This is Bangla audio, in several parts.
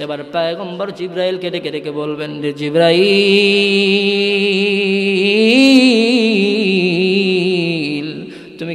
এবার পায়গম্বর জিব্রাইলকে ডেকে ডেকে বলবেন যে জিব্রাইল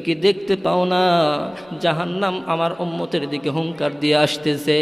কি দেখতে পাও না? জাহান্নাম আমার উম্মতের দিকে হুঙ্কার দিয়ে আসতেছে।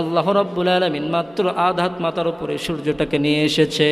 আল্লাহ রাব্বুল আলামিন মাত্র আধাত মাথার উপরে সূর্যটাকে নিয়ে এসেছে।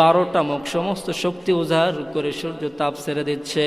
বারোটা মুখ সমস্ত শক্তি উজাড় করে সূর্য তাপ ছেড়ে দিচ্ছে।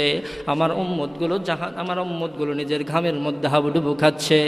আমার উম্মতগুলো জাহান, আমার উম্মতগুলো নিজের ঘামের মধ্যে হাবুডুবু খাচ্ছে।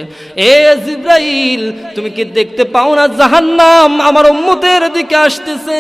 এ জিব্রাইল, তুমি কি দেখতে পাও না? জাহান্নাম আমার উম্মতের দিকে আসতেছে।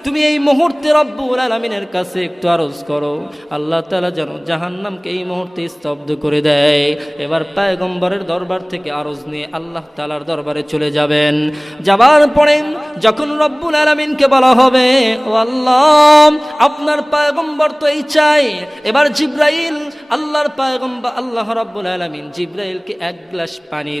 তুমি এই মুহূর্তে রব্বুল আলমিনের কাছে একটু আরজ করো। আল্লাহ তালা যেন জাহান্নামকে এই মুহূর্তে স্তব্ধ করে দেয়। এবার পায়গম্বরের দরবার থেকে আরজ নিয়ে আল্লাহ তালার দরবারে চলে যাবেন। যাবার পরে যখন রব্বুল আলমিনকে বলা হবে, ও আল্লাহ, আপনার পায়গম্বর তো এই চাই। এবার জিব্রাইল, আল্লাহর পায়গম্বর, আল্লাহ রাব্বুল আলামিন জিব্রাইলকে এক গ্লাস পানি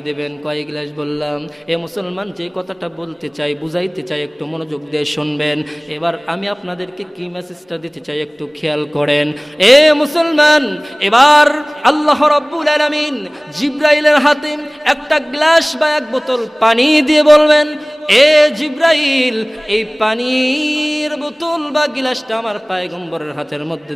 দেবেন। কয়েক গ্লাস বললাম? এ মুসলমান, যে কথাটা বলতে চাই, বুঝাইতে চাই, একটু মনোযোগ দিয়ে শুনবেন। এবার আমি আপনাদেরকে কি মেসেজটা দিতে চাই, একটু খেয়াল করেন। এ মুসলমান, এবার আল্লাহ রাব্বুল আলামিন জিব্রাইলের হাতে একটা গ্লাস বা এক বোতল পানি দিয়ে বলবেন এ জিব্রাইল, এই পানির বোতল বা গিলাসটা আমার পায়গম্বরের হাতের মধ্যে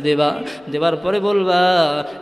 দেবা। দেবার পরে বলবা,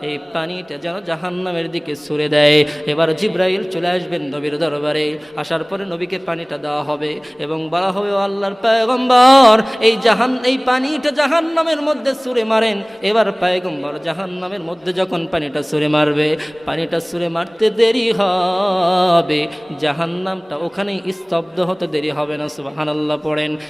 এই পানিটা যেন জাহান্নামের দিকে সরে দেয়। এবার জিব্রাইল চলে আসবেন নবীর দরবারে। আসার পরে নবীকে পানিটা দেওয়া হবে এবং বলা হবে আল্লাহর পায়গম্বর, এই জাহান, এই পানিটা জাহান্নামের মধ্যে সুরে মারেন। এবার পায়গম্বর জাহান্নামের মধ্যে যখন পানিটা সুরে মারবে, পানিটা সুরে মারতে দেরি হবে। জাহান্নামটা ওখানেই স্তব্ধ দেরি হবে না, সুবহানাল্লাহ, পড়েন।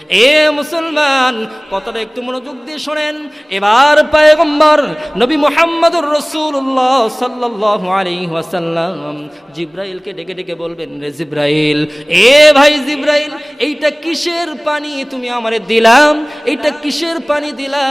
এ মুসলমান, কথাটা একটু মনোযোগ দিয়ে শোনেন। এবার পায়গম্বর নবী মুহাম্মদুর রাসূলুল্লাহ সাল্লাল্লাহু আলাইহি ওয়াসাল্লাম জিব্রাইলকে ডেকে ডেকে বলবেন, রে জিব্রাইল, এ ভাই জিব্রাইল, এইটা কিসের পানি তুমি আমারে দিলাম এইটা কিসের পানি দিলা?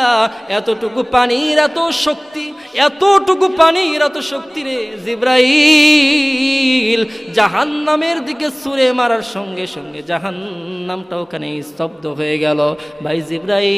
এতটুকু পানির এত শক্তি, এতটুকু পানির এত শক্তি রে জিব্রাইল। জাহান্নামের দিকে সুরে মারার সঙ্গে সঙ্গে জাহান নামটা ওখানে স্তব্ধ হয়ে গেল। ভাই জিব্রাইল,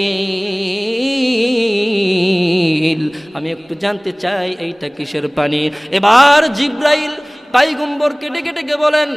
আমি একটু জানতে চাই এইটা কিসের পানি? এবার জিব্রাইল পাইগম্বরকে কেটে ডেকে বলেন,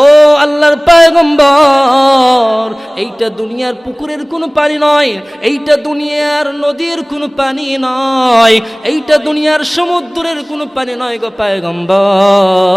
ও আল্লাহর পায়গম্বর এইটা দুনিয়ার পুকুরের কোনো পানি নয়, এইটা দুনিয়ার নদীর কোনো পানি নয়, এইটা দুনিয়ার সমুদ্রের কোনো পানি নয় গো পায়গম্বর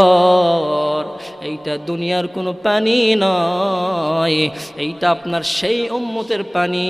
এইটা দুনিয়ার কোনো পানি নয়। এইটা আপনার সেই উম্মতের পানি।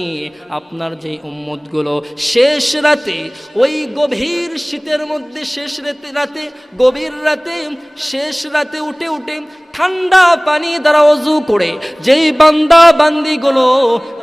আপনার যে উম্মতগুলো শেষ রাতে, ওই গভীর শীতের মধ্যে, শেষ রাতে রাতে, গভীর রাতে, শেষ রাতে উঠে উঠে ঠান্ডা পানি দ্বারা অজু করে, যেই বান্দা বান্দিগুলো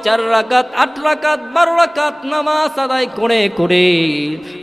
চার রাকাত, আট রাকাত, বারো রাকাত নামাজ আদায় করে করে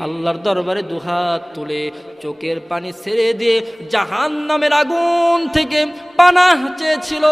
আল্লাহর দরবারে দুহাত তুলে চোখের পানি ছেড়ে দিয়ে জাহান নামের আগুন থেকে পানাহ চেয়েছিল।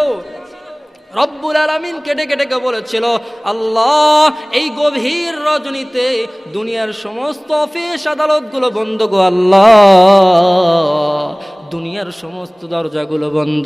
রব্বুল আলমিনকে কেটে ডেকে বলেছিল, আল্লাহ, এই গভীর রজনীতে দুনিয়ার সমস্ত অফিস আদালতগুলো বন্ধ গো আল্লাহ। দুনিয়ার সমস্ত দরজাগুলো বন্ধ,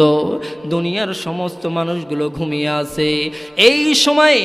দুনিয়ার সমস্ত মানুষগুলো ঘুমিয়ে আছে। এই সময়ে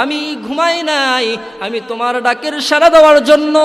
আমি ঘুমাই নাই, আমি তোমার ডাকের সাড়া দেওয়ার জন্য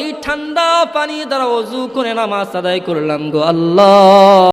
এই ঠান্ডা পানি দ্বারা অজু করে নামাজ আদায় করলাম গো আল্লাহ।